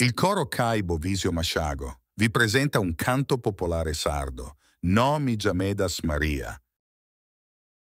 Il coro CAI Bovisio Masciago vi presenta un canto popolare sardo, Nomi Giamedas Maria.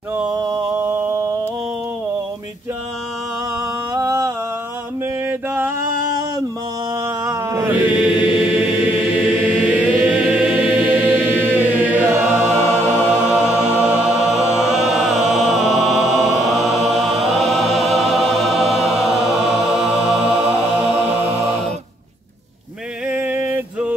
Nomi Giamedas Maria.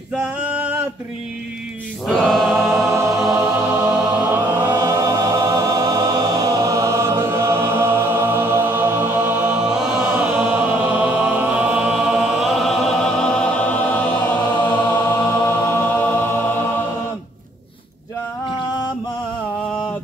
De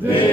mi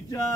no mi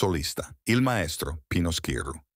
Solista, il maestro Pino Schirru.